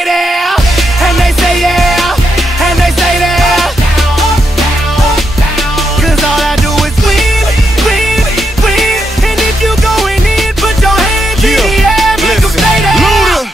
And they and they say yeah, and they say there. Cause all I do is win, win, win. And if you going in, put your hands in the air, make stay there.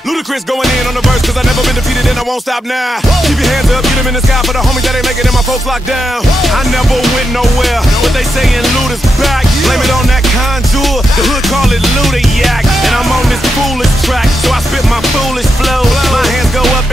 Luda, Ludacris going in on the verse, cause I never been defeated and I won't stop now. Keep your hands up, get them in the sky for the homies that ain't making it, and my folks locked down. I never went nowhere, but they saying Luda's back. Blame it on that Conjure, the hood call it Luda Yak. And I'm on this foolish track, so I spit my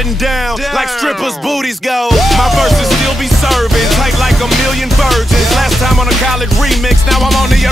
and down, like strippers' booties go. My verses still be serving, tight like a million virgins. Last time on a college remix, now I'm on the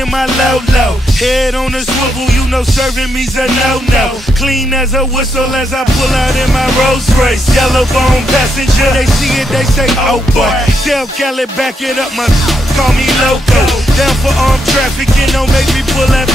in my low low, head on a swivel, you know serving me's a no no. Clean as a whistle as I pull out in my Rolls Royce. Yellow bone passenger, they see it, they say, oh boy. Tell Kelly back it up, my call me loco. Down for armed trafficking, don't make me pull up.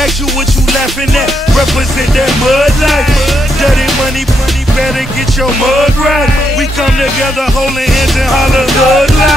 Ask you what you laughing at, represent that mud life. Dirty money, money, better get your mud right. We come together holding hands and holler hood life.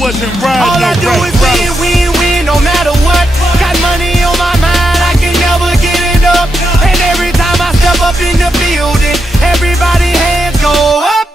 Wasn't riding All I do right is win, win, win, no matter what. Got money on my mind, I can never get enough. And every time I step up in the building, everybody hands go up.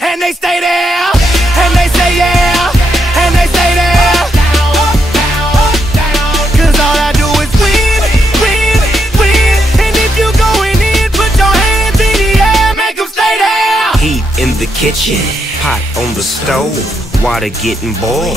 And they stay there, kitchen, pot on the stove, water getting boiled.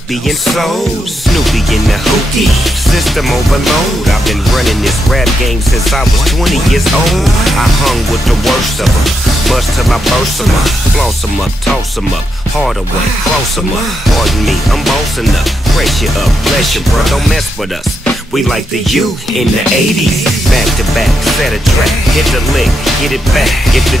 Being sold, Snoopy in the hootie, system overload. I've been running this rap game since I was 20 years old. I hung with the worst of them, bust till I burst them up, floss them up, toss them up, harder way, close them up. Pardon me, I'm bossing up, press you up, bless you, bro, don't mess with us. We like the U in the 80s, back to back, set a track, hit the lick, get it back, get the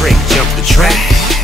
trick, jump the track.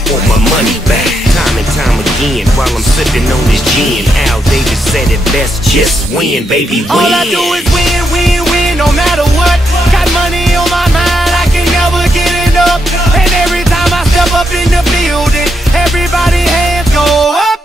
Want my money back, time and time again While I'm sipping on this gin Al Davis said it best, just win, baby, win All I do is win, win, win, no matter what. Got money on my mind, I can never get enough. And every time I step up in the building, everybody hands go up.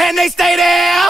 And they stay there,